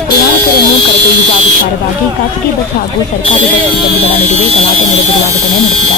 ಪ್ರಯಾಣಿಕರನ್ನು ಕರೆದೊಯ್ಯುವ ವಿಚಾರವಾಗಿ ಖಾಸಗಿ ಬಸ್ ಹಾಗೂ ಸರ್ಕಾರಿ ಬಸ್ ಸಿಬ್ಬಂದಿಗಳ ನಡುವೆ ಗಲಾಟೆ ನಡೆದಿರುವ ಘಟನೆ ನಡೆದಿದೆ.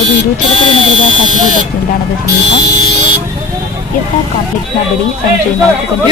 ಅದು ಇದು ಚಿಲಕರೆ ನಗರದ ಖಾಸಗಿ ಬಸ್ ನಿಲ್ದಾಣದ ಸಮೀಪ ಎಸ್ಆರ್ ಕಾಂಪ್ಲೆಕ್ಸ್ನ ಬಳಿ ಸಂಜೆ ನಾಲ್ಕು ಗಂಟೆ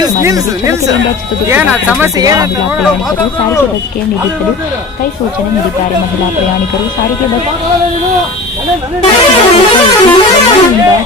ಪ್ರಯಾಣಿಕರು ಸಾರಿಗೆ ಬಸ್ಗೆ ನಿಲ್ಲಿಸಲು ಕೈ ಸೂಚನೆ ನೀಡಿದ್ದಾರೆ. ಮಹಿಳಾ ಪ್ರಯಾಣಿಕರು ಸಾರಿಗೆ ಬಸ್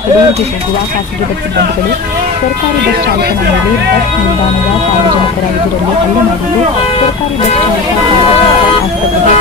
ಕಡೂರಿಗೆ ಹೋಗುವ ಖಾಸಗಿ ಬಸ್ ಸಿಬ್ಬಂದಿಗಳು ಸರ್ಕಾರಿ ಬಸ್ ಚಾಲಕನ ಮೇಲೆ ಬಸ್ ನಿಲ್ದಾಣದ ಸಾರ್ವಜನಿಕರ ಎದುರಲ್ಲಿ ಹಲ್ಲೆ ಮಾಡಿದ್ದು ಸರ್ಕಾರಿ ಬಸ್ ಚಾಲಕ ಸಾರ್ವಜನಿಕ ಆಸ್ಪತ್ರೆಗೆ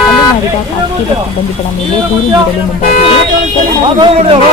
ಹಲ್ಲೆ ಮಾಡಿದ ಖಾಸಗಿ ಬಸ್ ಸಿಬ್ಬಂದಿಗಳ ಮೇಲೆ ದೂರು ನೀಡಲು ಮುಂದಾಗಿದ್ದು ಸರ್ಕಾರಿ ಬಸ್ ಸಿಬ್ಬಂದಿಗಳು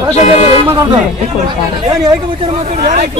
ರಕ್ಷಣೆಗೆ ಕೋರಿದ್ದಾರೆ ಮ್ಯಾಟ್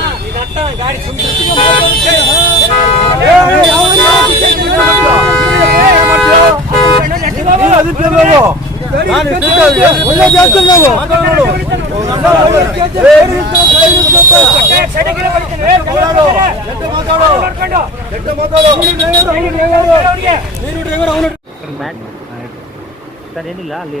ಸರ್ ಏನಿಲ್ಲ ಅಲ್ಲಿ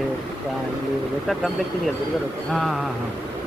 ಇಲ್ಲಿ ರೆಸಾರ್ಟ್ ಕಾಂಪ್ಲೆಕ್ಸ್ ಇದೆಯಲ್ಲ ದುರ್ಗ.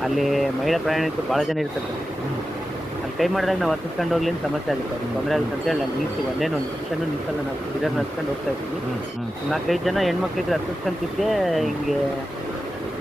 ಅಲ್ಲಿ ಮಹಿಳಾ ಪ್ರಯಾಣಿಕರು ಭಾಳ ಜನ ಇರ್ತಾರೆ. ಅಲ್ಲಿ ಕೈ ಮಾಡಿದಾಗ ನಾವು ಹತ್ತಿಸ್ಕೊಂಡು ಹೋಗ್ಲಿ ಅಂತ ಸಮಸ್ಯೆ ಆಗುತ್ತೆ? ಅದು ತೊಂದರೆ ಆಗುತ್ತೆ ಅಂತೇಳಿ ನಾನು ನಿಲ್ಸಿ ಒಂದೇನು ಒಂದು ನಿಮಿಷನೂ ನಿಲ್ಸಲ್ಲ ನಾವು ಇದನ್ನ ಹತ್ಕೊಂಡು ಹೋಗ್ತಾ ಇದ್ದೀವಿ ನಾಲ್ಕೈದು ಜನ ಹೆಣ್ಮಕ್ಳಿದ್ರೆ ಹತ್ತಿಸ್ಕೊಂತಿದ್ದೆ ಹಿಂಗೆ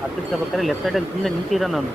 ಹತ್ತಿಸ್ಕೋಬೇಕಾದ್ರೆ ಲೆಫ್ಟ್ ಸೈಡಲ್ಲಿ ಸುಮ್ಮನೆ ನಿಂತಿರೋ ನಾನು.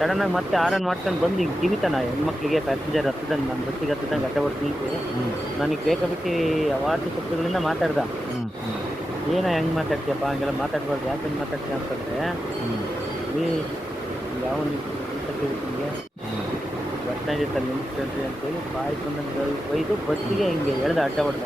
ಸಡನ್ನಾಗಿ ಮತ್ತೆ ಆರನ್ ಮಾಡ್ಕೊಂಡು ಬಂದು ಹಿಂಗೆ ಜೀವಿತಾನ ಹೆಣ್ಮಕ್ಳಿಗೆ ಪ್ಯಾಸೆಂಜರ್ ಹತ್ತದಂಗೆ ನಾನು ಬಸ್ಸಿಗೆ ಹತ್ತದಂಗೆ ಅಡ್ಡ ಹೊಡೆದು ನಿಂತು. ನನಗೆ ಬೇಕಾಬಿಟ್ಟು ಅವಾರ್ತಿ ಶಬ್ದಗಳಿಂದ ಮಾತಾಡ್ದ. ಏನೋ ಹೆಂಗೆ ಮಾತಾಡ್ತೀಯಪ್ಪ? ಹಂಗೆಲ್ಲ ಮಾತಾಡ್ಬಾರ್ದು. ಯಾಕೆ ಮಾತಾಡ್ತೀಯ ಅಂತಂದರೆ ಯಾವ ನಿಮಗೆ ಬಸ್ ಸ್ಟ್ಯಾಂಡ್ ಕಂಟ್ರಿ ಅಂತೇಳಿ ಬಾಯಿ ಬಂದಂಗೆ ಒಯ್ದು ಬಸ್ಸಿಗೆ ಹಿಂಗೆ ಎಳ್ದು ಅಡ್ಡ ಹೊಡ್ದ.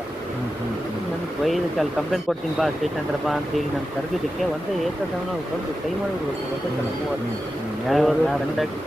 ನನಗೆ ಬೈದು ಅಲ್ಲಿ ಕಂಪ್ಲೇಂಟ್ ಕೊಡ್ತೀನಿ ಬಾ ಸ್ಟೇಷನ್ ಹತ್ರ ಬಾ ಅಂತೇಳಿ ನಾನು ಕರೆದಿದ್ದಕ್ಕೆ ಒಂದೇ ಏಕಸಮನ ಬಂದು ಕೈ ಮಾಡಿಬಿಡ್ಬೇಕು ಸಲ ಮೂವತ್ತು ಡ್ರೈವರು ಕಂಡಕ್ಟ್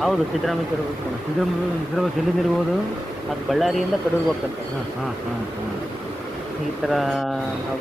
ಹೌದು ಸಿದ್ದರಾಮೇಶ್ವರ ಬಸ್ ಎಲ್ಲಿಂದಿರ್ಬೋದು ಅದು ಬಳ್ಳಾರಿಯಿಂದ ಕಡೂರ್ಗೆ ಹೋಗ್ತಂತೆ ಈ ಥರ ನಾವು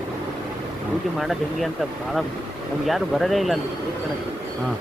ಡ್ಯೂಟಿ ಮಾಡೋದು ಹೆಂಗೆ ಅಂತ ಭಾಳ ನಮ್ಗೆ ಯಾರು ಬರೋದೇ ಇಲ್ಲ ಅಲ್ಲಿ.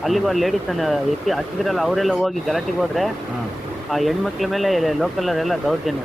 ಅಲ್ಲಿಗೂ ಆ ಲೇಡೀಸ್ ಎತ್ತಿ ಹಚ್ಚಿದ್ರಲ್ಲ ಅವರೆಲ್ಲ ಹೋಗಿ ಗಲಾಟೆಗೆ ಹೋದ್ರೆ ಆ ಹೆಣ್ಮಕ್ಳ ಮೇಲೆ ಲೋಕಲರೆಲ್ಲ ದೌರ್ಜನ್ಯ.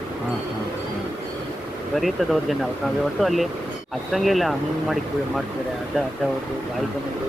ಬರೀತ ದೌರ್ಜನ್ಯ. ಅವ್ರು ನಾವು ಒಟ್ಟು ಅಲ್ಲಿ ಹಚ್ಚಂಗೆ ಇಲ್ಲ ಹಂಗ್ ಮಾಡಿ ಮಾಡ್ತಿದ್ದಾರೆ ಅಡ್ಡ ಅಡ್ಡ ಹೊಡೆದು ಬಾಯಿ ಬಂದು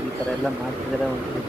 ಈ ಥರ ಎಲ್ಲ ಮಾಡ್ತಿದ್ದಾರೆ ಒಂದು